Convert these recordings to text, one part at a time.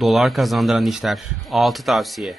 Dolar kazandıran işler. 6 tavsiye.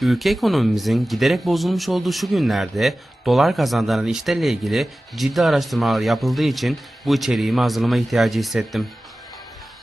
Ülke ekonomimizin giderek bozulmuş olduğu şu günlerde dolar kazandıran işlerle ilgili ciddi araştırmalar yapıldığı için bu içeriğimi hazırlama ihtiyacı hissettim.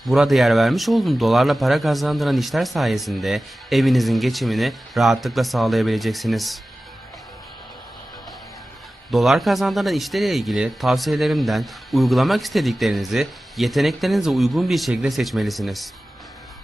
Burada yer vermiş olduğum dolarla para kazandıran işler sayesinde evinizin geçimini rahatlıkla sağlayabileceksiniz. Dolar kazandıran işlerle ilgili tavsiyelerimden uygulamak istediklerinizi yeteneklerinize uygun bir şekilde seçmelisiniz.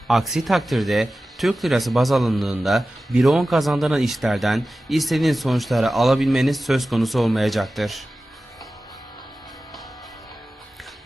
Aksi takdirde Türk lirası baz alındığında 1'e 10 kazandıran işlerden istediğiniz sonuçları alabilmeniz söz konusu olmayacaktır.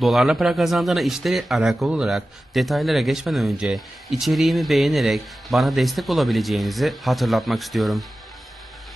Dolarla para kazandıran işleri alakalı olarak detaylara geçmeden önce içeriğimi beğenerek bana destek olabileceğinizi hatırlatmak istiyorum.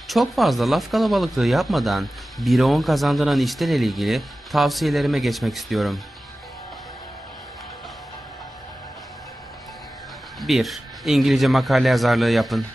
Çok fazla laf kalabalıklığı yapmadan 1'e 10 kazandıran işlerle ilgili tavsiyelerime geçmek istiyorum. 1. İngilizce makale yazarlığı yapın.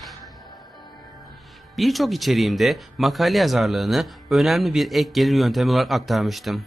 Birçok içeriğimde makale yazarlığını önemli bir ek gelir yöntemi olarak aktarmıştım.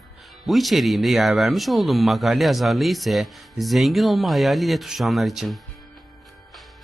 Bu içeriğimde yer vermiş olduğum makale yazarlığı ise zengin olma hayaliyle tutuşanlar için.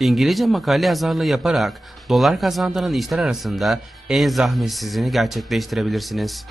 İngilizce makale yazarlığı yaparak dolar kazandıran işler arasında en zahmetsizini gerçekleştirebilirsiniz.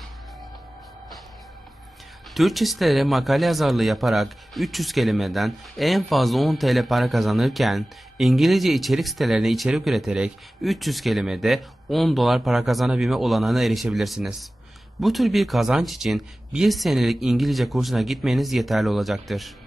Türkçe sitelere makale yazarlığı yaparak 300 kelimeden en fazla 10 TL para kazanırken İngilizce içerik sitelerine içerik üreterek 300 kelimede 10 dolar para kazanabilme olanağına erişebilirsiniz. Bu tür bir kazanç için bir senelik İngilizce kursuna gitmeniz yeterli olacaktır.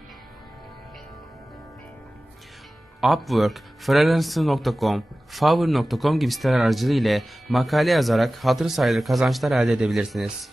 Upwork, freelancer.com, Fiverr.com gibi siteler aracılığıyla makale yazarak hatır sayılır kazançlar elde edebilirsiniz.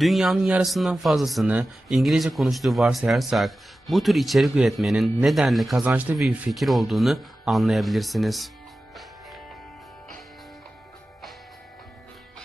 Dünyanın yarısından fazlasını İngilizce konuştuğu varsayarsak bu tür içerik üretmenin nedenle kazançlı bir fikir olduğunu anlayabilirsiniz.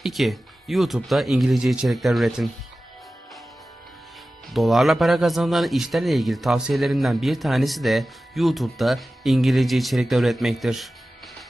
2. YouTube'da İngilizce içerikler üretin. Dolarla para kazanılan işlerle ilgili tavsiyelerinden bir tanesi de YouTube'da İngilizce içerikler üretmektir.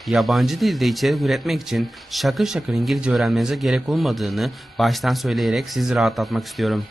Yabancı dilde içerik üretmek için şakır şakır İngilizce öğrenmenize gerek olmadığını baştan söyleyerek sizi rahatlatmak istiyorum.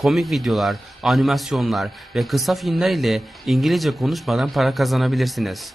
Komik videolar, animasyonlar ve kısa filmler ile İngilizce konuşmadan para kazanabilirsiniz.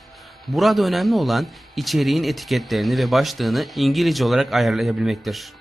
Burada önemli olan içeriğin etiketlerini ve başlığını İngilizce olarak ayarlayabilmektir.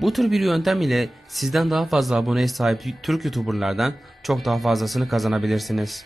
Bu tür bir yöntem ile sizden daha fazla aboneye sahip Türk YouTuber'lardan çok daha fazlasını kazanabilirsiniz.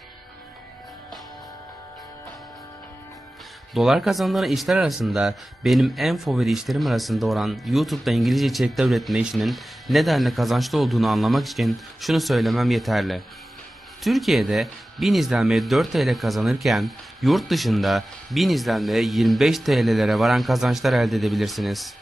Dolar kazanılan işler arasında benim en favori işlerim arasında olan YouTube'da İngilizce içerikler üretme işinin nedenle kazançlı olduğunu anlamak için şunu söylemem yeterli. Türkiye'de 1000 izlenmeye 4 TL kazanırken yurt dışında 1000 izlenmeye 25 TL'lere varan kazançlar elde edebilirsiniz.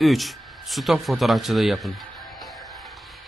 Üç, Stok fotoğrafçılığı yapın.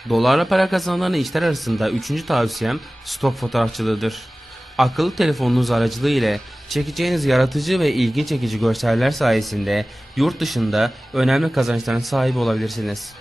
Dolarla para kazanılan işler arasında üçüncü tavsiyem stok fotoğrafçılığıdır. Akıllı telefonunuz aracılığı ile çekeceğiniz yaratıcı ve ilgi çekici görseller sayesinde yurt dışında önemli kazançların sahibi olabilirsiniz.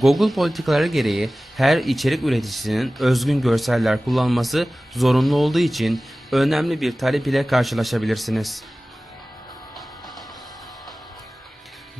Google politikaları gereği her içerik üreticisinin özgün görseller kullanması zorunlu olduğu için önemli bir talep ile karşılaşabilirsiniz.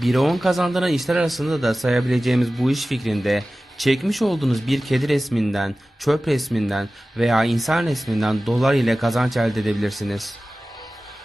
1'e 10 kazandıran işler arasında da sayabileceğimiz bu iş fikrinde çekmiş olduğunuz bir kedi resminden, çöp resminden veya insan resminden dolar ile kazanç elde edebilirsiniz.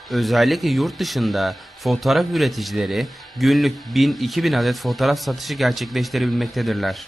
Özellikle yurt dışında fotoğraf üreticileri günlük 1000-2000 adet fotoğraf satışı gerçekleştirebilmektedirler.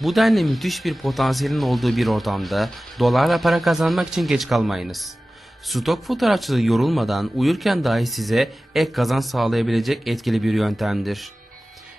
Bu denli müthiş bir potansiyelin olduğu bir ortamda dolarla para kazanmak için geç kalmayınız. Stok fotoğrafçılığı yorulmadan uyurken dahi size ek kazanç sağlayabilecek etkili bir yöntemdir.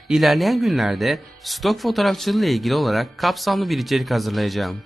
İlerleyen günlerde stok fotoğrafçılığı ile ilgili olarak kapsamlı bir içerik hazırlayacağım.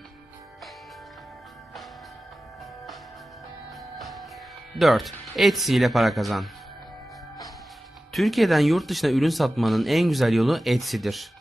4. Etsy ile para kazan. Türkiye'den yurt dışına ürün satmanın en güzel yolu Etsy'dir.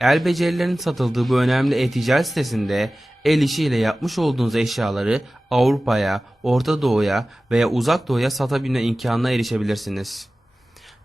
El becerilerinin satıldığı bu önemli e-ticaret sitesinde el işiyle yapmış olduğunuz eşyaları Avrupa'ya, Orta Doğu'ya veya Uzak Doğu'ya satabilme imkanına erişebilirsiniz.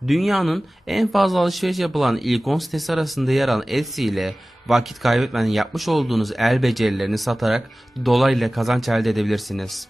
Dünyanın en fazla alışveriş yapılan ilk 10 sitesi arasında yer alan Etsy ile vakit kaybetmeden yapmış olduğunuz el becerilerini satarak dolar ile kazanç elde edebilirsiniz.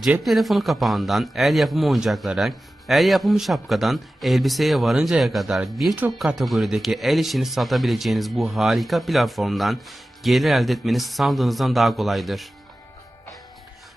Cep telefonu kapağından el yapımı oyuncaklara, el yapımı şapkadan elbiseye varıncaya kadar birçok kategorideki el işini satabileceğiniz bu harika platformdan gelir elde etmeniz sandığınızdan daha kolaydır.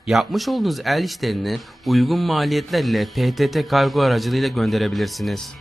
Yapmış olduğunuz el işlerini uygun maliyetlerle PTT kargo aracılığıyla gönderebilirsiniz.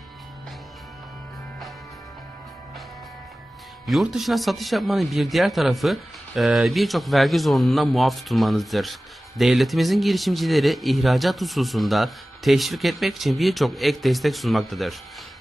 Yurt dışına satış yapmanın bir diğer tarafı e, birçok vergi zorunluluğundan muaf tutulmanızdır. Devletimizin girişimcileri ihracat hususunda teşvik etmek için birçok ek destek sunmaktadır.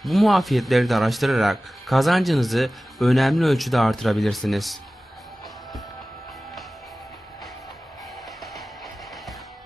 Bu muafiyetleri de araştırarak kazancınızı önemli ölçüde artırabilirsiniz.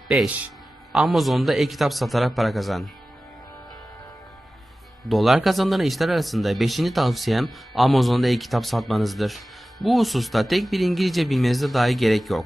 5. Amazon'da e-kitap satarak para kazan. Dolar kazandıran işler arasında 5. tavsiyem Amazon'da e-kitap satmanızdır. Bu hususta tek bir İngilizce bilmenize dahi gerek yok.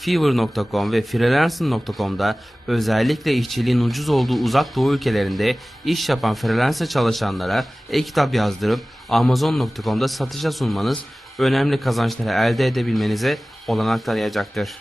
Fiverr.com ve Freelancer.com'da özellikle işçiliğin ucuz olduğu uzak doğu ülkelerinde iş yapan freelancer çalışanlara e-kitap yazdırıp Amazon.com'da satışa sunmanız önemli kazançları elde edebilmenize olanak tanıyacaktır.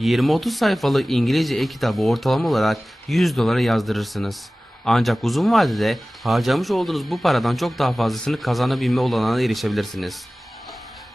20-30 sayfalık İngilizce e-kitabı ortalama olarak 100 dolara yazdırırsınız. Ancak uzun vadede harcamış olduğunuz bu paradan çok daha fazlasını kazanabilme olanağına erişebilirsiniz.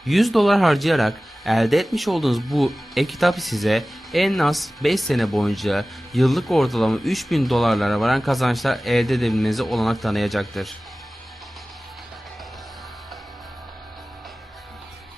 100 dolar harcayarak elde etmiş olduğunuz bu e-kitap size en az 5 sene boyunca yıllık ortalama 3000 dolarlara varan kazançlar elde edebilmenize olanak tanıyacaktır.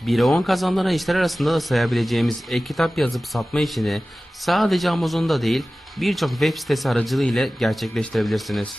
1'e 10 kazandıran işler arasında da sayabileceğimiz e-kitap yazıp satma işini sadece Amazon'da değil birçok web sitesi aracılığıyla gerçekleştirebilirsiniz.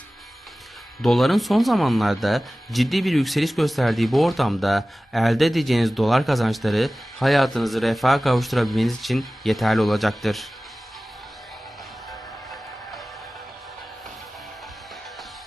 Doların son zamanlarda ciddi bir yükseliş gösterdiği bu ortamda elde edeceğiniz dolar kazançları hayatınızı refaha kavuşturabilmeniz için yeterli olacaktır.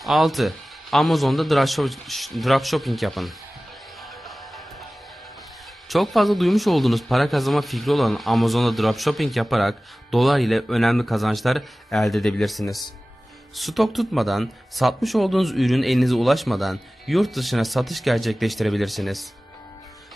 Altı. Amazon'da dropshop- dropshipping yapın. Çok fazla duymuş olduğunuz para kazanma fikri olan Amazon'da dropshipping yaparak dolar ile önemli kazançlar elde edebilirsiniz. Stok tutmadan, satmış olduğunuz ürün elinize ulaşmadan yurt dışına satış gerçekleştirebilirsiniz.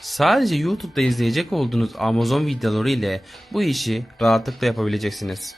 Sadece YouTube'da izleyecek olduğunuz Amazon videoları ile bu işi rahatlıkla yapabileceksiniz.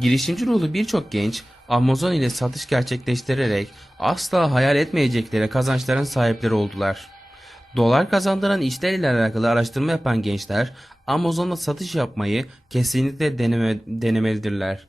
Girişimci ruhlu birçok genç Amazon ile satış gerçekleştirerek asla hayal etmeyecekleri kazançların sahipleri oldular. Dolar kazandıran işler ile alakalı araştırma yapan gençler Amazon'da satış yapmayı kesinlikle deneme, denemelidirler.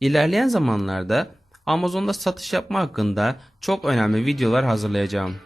İlerleyen zamanlarda Amazon'da satış yapma hakkında çok önemli videolar hazırlayacağım.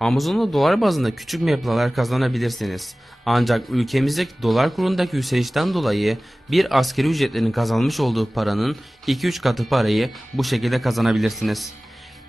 Amazon'da dolar bazında küçük meblağlar kazanabilirsiniz. Ancak ülkemizdeki dolar kurundaki yükselişten dolayı bir askeri ücretlerin kazanmış olduğu paranın 2-3 katı parayı bu şekilde kazanabilirsiniz.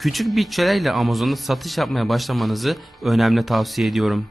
Küçük bütçelerle Amazon'da satış yapmaya başlamanızı önemli tavsiye ediyorum.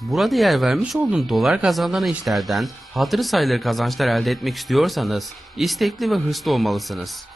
Burada yer vermiş olduğum dolar kazandıran işlerden hatırı sayılır kazançlar elde etmek istiyorsanız istekli ve hırslı olmalısınız.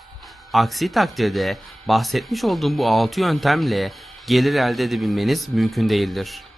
Aksi takdirde bahsetmiş olduğum bu 6 yöntemle gelir elde edebilmeniz mümkün değildir.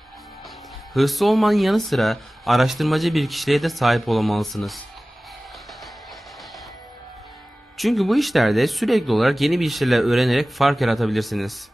Hırslı olmanın yanı sıra araştırmacı bir kişiliğe de sahip olmalısınız. Çünkü bu işlerde sürekli olarak yeni bir şeyler öğrenerek fark yaratabilirsiniz.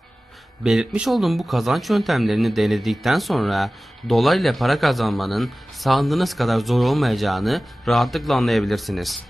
Belirtmiş olduğum bu kazanç yöntemlerini denedikten sonra dolar ile para kazanmanın sandığınız kadar zor olmayacağını rahatlıkla anlayabilirsiniz.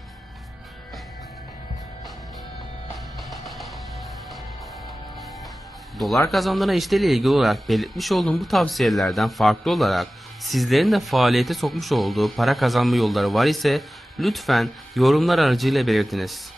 Dolar kazandıran işlerle ilgili olarak belirtmiş olduğum bu tavsiyelerden farklı olarak sizlerin de faaliyete sokmuş olduğu para kazanma yolları var ise lütfen yorumlar aracıyla belirtiniz.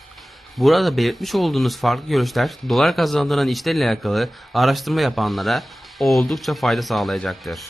Burada belirtmiş olduğunuz farklı görüşler dolar kazandıran işlerle alakalı araştırma yapanlara oldukça fayda sağlayacaktır.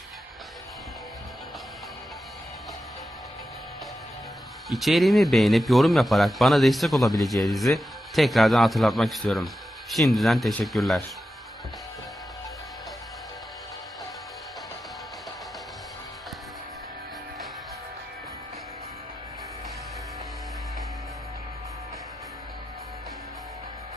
İçeriğimi beğenip yorum yaparak bana destek olabileceğinizi tekrardan hatırlatmak istiyorum. Şimdiden teşekkürler.